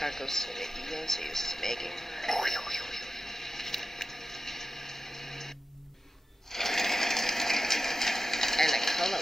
Taco City. Beyonce is making. And a color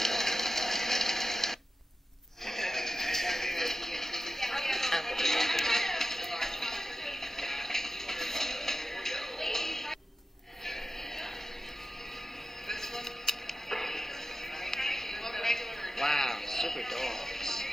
Wow, super dogs.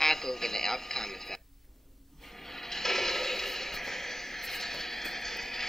I'll go get the out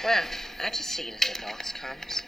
Well, I just see it as the dogs comes.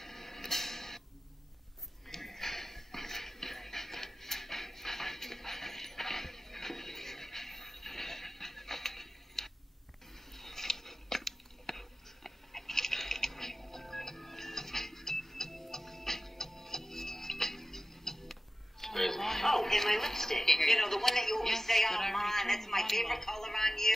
Oh, and my lipstick. You know, the one that you always Yes, say, but oh, mine, that's my favorite color on you.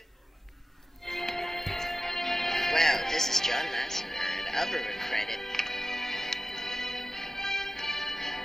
This is John Lasseter at Upper Credit.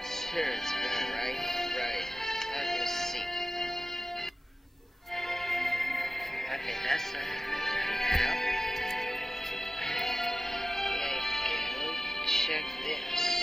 Sure, it's been right, right. I'll go see. Okay, that's now. Okay, go check this.